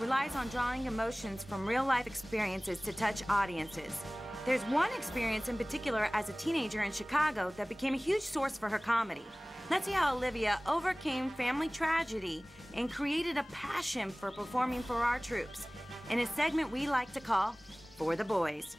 relies on drawing emotions from real life experiences to touch audiences. There's one experience in particular as a teenager in Chicago that became a huge source for her comedy. Let's see how Olivia overcame family tragedy and created a passion for performing for our troops in a segment we like to call For the Boys.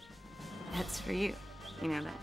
That's for you. You know that.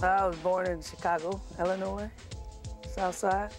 I was born in Chicago, Illinois, South Side.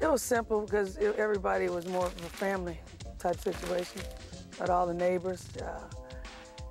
It was simple because it, everybody was more of a family type situation. But all the neighbors, uh,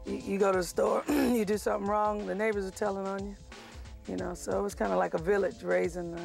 you, you, go to the store, you do something wrong, the neighbors are telling on you. You know, so it was kind of like a village raising the,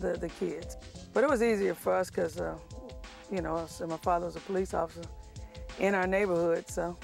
the, the, kids. But it was easier for us because, uh, you know, so my father was a police officer in our neighborhood, so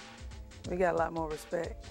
we got a lot more respect.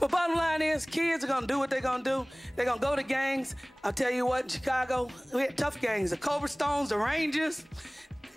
But bottom line is, kids are gonna do what they're gonna do. They're gonna go to gangs. I'll tell you what, in Chicago, we had tough gangs, the Cobra Stones, the Rangers.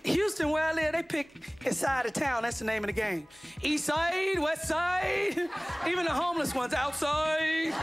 Houston, where I live, they pick a side of town. That's the name of the game. East side, west side, even the homeless ones outside.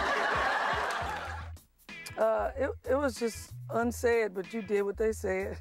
Uh, it, it was just unsaid, but you did what they said.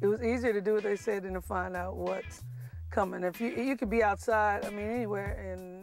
It was easier to do what they said than to find out what's coming. If you you could be outside, I mean anywhere, and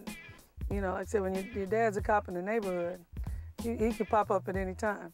you know, like I said, when you, your dad's a cop in the neighborhood, he, he could pop up at any time.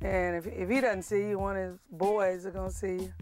And if, if he doesn't see you, one of his boys are gonna see you.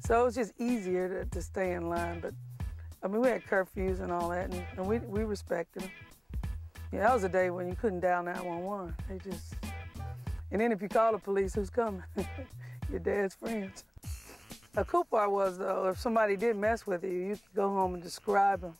So it was just easier to, to stay in line. But I mean, we had curfews and all that, and, and we we respected them. Yeah, that was a day when you couldn't dial 911. They just, and then if you call the police, who's coming? your dad's friends. A cool part was though, if somebody did mess with you, you could go home and describe them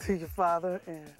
to your father, and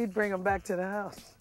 he'd bring them back to the house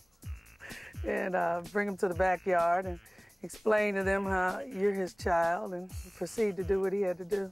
and uh, bring them to the backyard and explain to them how you're his child and proceed to do what he had to do,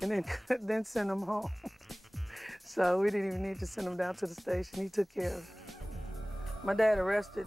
and then then send them home. so we didn't even need to send them down to the station. He took care of it. My dad arrested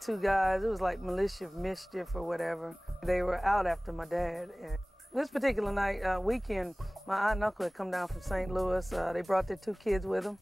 two guys. It was like malicious mischief or whatever. They were out after my dad. And this particular night, uh, weekend, my aunt and uncle had come down from St. Louis. Uh, they brought their two kids with them.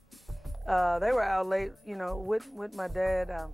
Uh, they were out late, you know, with, with my dad. Um,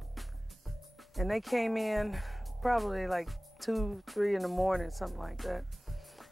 and they came in probably like two, three in the morning, something like that.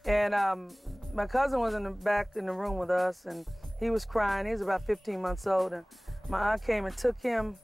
And um, my cousin was in the back in the room with us, and he was crying. He was about 15 months old, and my aunt came and took him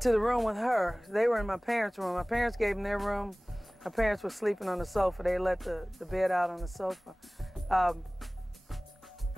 to the room with her. They were in my parents' room. My parents gave them their room. My parents were sleeping on the sofa. They let the, the bed out on the sofa. Um,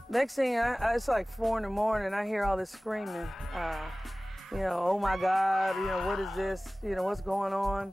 next thing, I, I, it's like four in the morning. I hear all this screaming. Uh, you know, oh my God, you know, what is this? You know, what's going on?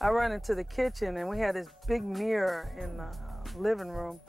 I run into the kitchen and we had this big mirror in the uh, living room.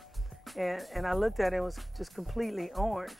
And, and I looked at it, it was just completely orange.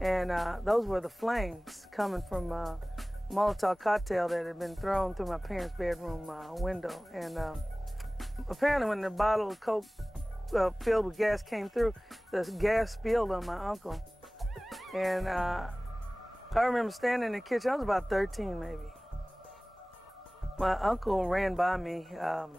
And uh, those were the flames coming from a uh, Molotov cocktail that had been thrown through my parents' bedroom uh, window. And uh, apparently, when the bottle of Coke uh, filled with gas came through, the gas spilled on my uncle. And I remember standing in the kitchen, I was about 13 maybe. My uncle ran by me um,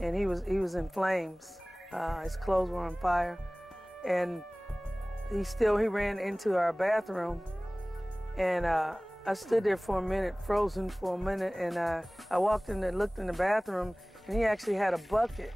and he was, he was in flames. Uh, his clothes were on fire. And he still, he ran into our bathroom and uh, I stood there for a minute, frozen for a minute, and uh, I walked in and looked in the bathroom, and he actually had a bucket.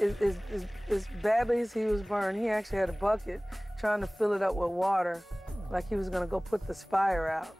As, as, as, badly as he was burned, he actually had a bucket trying to fill it up with water, like he was gonna go put this fire out.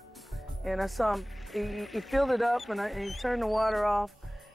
And I saw him, he, he filled it up and, I, and, he turned the water off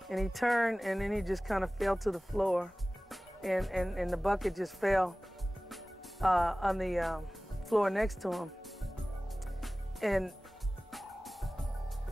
and he turned and then he just kind of fell to the floor and, and, and the bucket just fell uh, on the um, floor next to him. And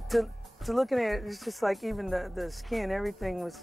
to, to looking at it, it's just like even the, the skin, everything was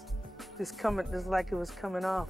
just coming, just like it was coming off.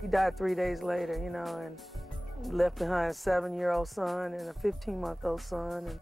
He died three days later, you know, and left behind a seven-year-old son and a 15-month-old son. And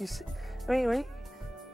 you see, I mean,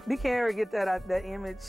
you, can't ever get that that image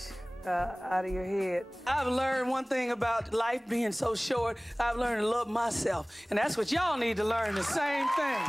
uh, out of your head. I've learned one thing about life being so short. I've learned to love myself, and that's what y'all need to learn. The same thing.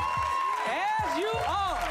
As you are.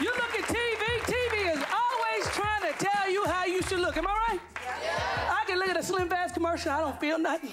You look at TV. TV is always trying to tell you how you should look. Am I right? Slim Fast commercial. I don't feel nothing.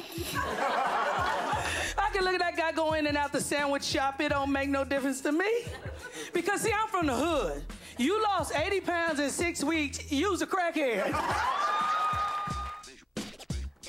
I can look at that guy go in and out the sandwich shop. It don't make no difference to me. Because, see, I'm from the hood. You lost 80 pounds in six weeks. You's a crackhead.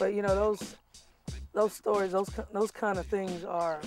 But you know those those stories, those those kind of things are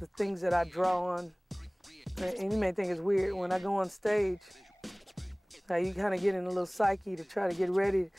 the things that I draw on. And you may think it's weird when I go on stage. Now you kind of get in a little psyche to try to get ready,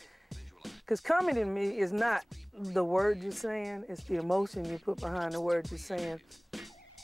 because coming to me is not the word you're saying, it's the emotion you put behind the word you're saying.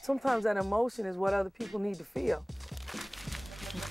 Sometimes that emotion is what other people need to feel.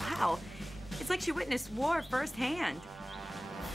Wow. It's like she witnessed war firsthand.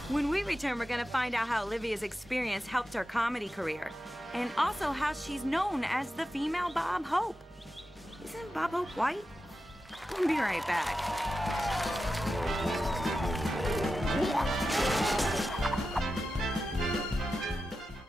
When we return, we're going to find out how Olivia's experience helped her comedy career and also how she's known as the female Bob Hope. Isn't Bob Hope white? We'll be right back.